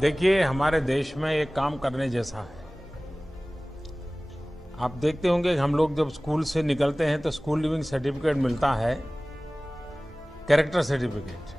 देखिए, हमारे देश में एक काम करने जैसा है। आप देखते होंगे हम लोग जब स्कूल से निकलते हैं तो स्कूल लिविंग सर्टिफिकेट मिलता है, character certificate.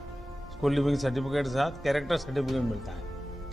School living certificate के साथ कैरेक्टर सर्टिफिकेट मिलता है।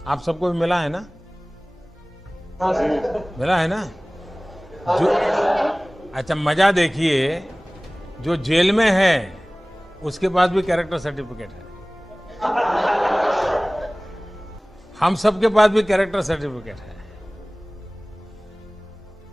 आप सबको भी मिला है ना? मिला है ना? जो अच्छा मज़ा देखिए, जो जेल में है, उसके पास भी कैरेक्टर सर्टिफिकेट है। हम सबके पास भी कैरेक्टर सर्टिफिकेट है।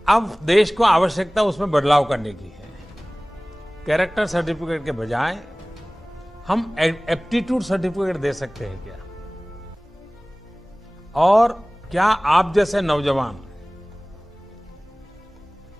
अब देश को आवश्यकता उसमें बदलाव करने की है। कैरेक्टर सर्टिफिकेट के बजाय हम एप्टीट्यूड सर्टिफिकेट दे सकते हैं क्या? और क्या आप जैसे नौजवान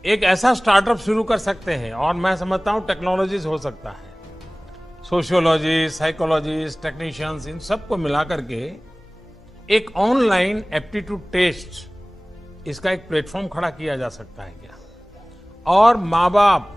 एक ऐसा स्टार्टअप शुरू कर सकते हैं? और मैं समझता हूँ टेक्नोलॉजीज़ हो सकता है। सोशियोलॉजी साइकोलॉजिस्ट टेक्नीशियंस इन सबको मिलाकर के एक ऑनलाइन एप्टीट्यूड टेस्ट, इसका एक प्लेटफॉर्म खड़ा किया जा सकता है क्या? और माँ बाप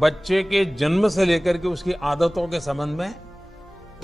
बच्चे के जन्म से लेकर के उसकी आदतों के संबंध में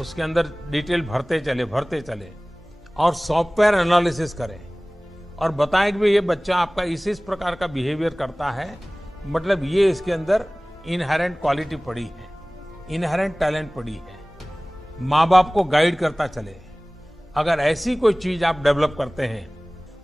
उसके अंदर डिटेल भरते चले भरते चले और सॉफ्टवेयर एनालिसिस करें। और बताएँ कि ये बच्चा आपका इस इस प्रकार का बिहेवियर करता है मतलब ये इसके अंदर इनहेरेंट क्वालिटी पड़ी है, इनहेरेंट टैलेंट पड़ी है। माँ बाप को गाइड करता चले। अगर ऐसी कोई चीज़ आप डेवलप करते हैं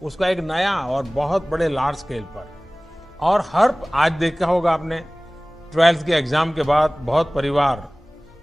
उसका एक नया और बहुत बड़े लार्ज स्केल पर। और हर आज देखा होगा आपने ट्वेल्थ के एग्ज़ाम के बाद बहुत परिवार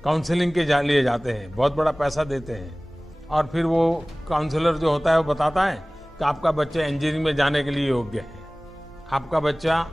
काउंसलिंग के जा, लिए जाते हैं बहुत बड़ा पैसा देते हैं। और फिर वो काउंसलर जो होता है वो बताता है कि आपका बच्चा इंजीनियरिंग में जाने के लिए योग्य है। आपका बच्चा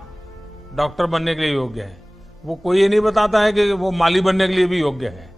डॉक्टर बनने के लिए योग्य है। वो कोई ये नहीं बताता है कि वो माली बनने के लिए भी योग्य है।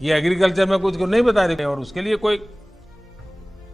ये एग्रीकल्चर में कुछ को नहीं बता रही और उसके लिए कोई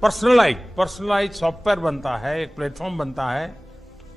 पर्सनलाइज पर्सनलाइज सॉफ्टवेयर बनता है, एक प्लेटफॉर्म बनता है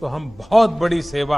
तो हम बहुत बड़ी सेवा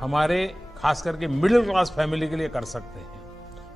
हमारे, खास करके मिडिल क्लास फैमिली के लिए कर सकते हैं।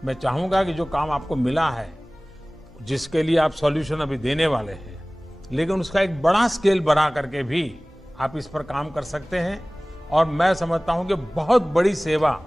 मैं चाहूँगा कि जो काम आपको मिला है, जिसके लिए आप सॉल्यूशन अभी देने वाले हैं, लेकिन उसका एक बड़ा स्केल बना करके भी आप इस पर काम कर सकते हैं, और मैं समझता हूँ कि बहुत बड़ी सेवा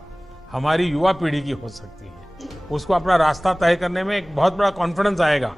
हमारी युवा पीढ़ी की हो सकती है। उसको अपना रास्ता तय करने में एक बहुत बड़ा कॉन्फिडेंस आएगा।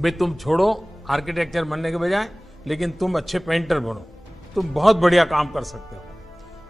भाई तुम छोड़ो आर्किटेक्चर बनने के बजाय, लेकिन तुम अच्छे पेंटर बनो। तुम बहुत बढ़िया काम कर सकते हो।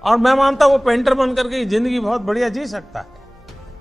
और मैं मानता हूँ वो पेंटर बन करके ज़िंदगी बहुत बढ़िया जी सकता है।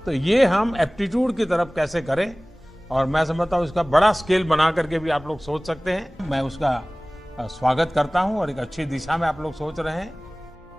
तो ये हम एप्टीट्यूड की तरफ़ कैसे करें, और मैं समझता हूँ इसका बड़ा स्केल बना करके भी आप लोग सोच सकते हैं। मैं उसका स्वागत करता हूँ और एक अच्छी दिशा में आप लोग सोच रहे हैं।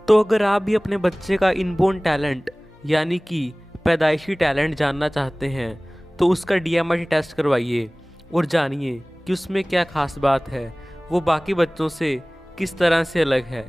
तो अगर आप भी अपने बच्चे का इनबोर्न टैलेंट यानी कि पैदाइशी टैलेंट जानना चाहते हैं तो उसका डी टेस्ट करवाइए। और जानिए कि उसमें क्या खास बात है। वो बाकी बच्चों से किस तरह से अलग है।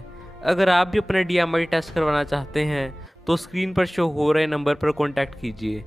अगर आप भी अपना डी टेस्ट करवाना चाहते हैं तो स्क्रीन पर शो हो रहे नंबर पर कॉन्टैक्ट कीजिए।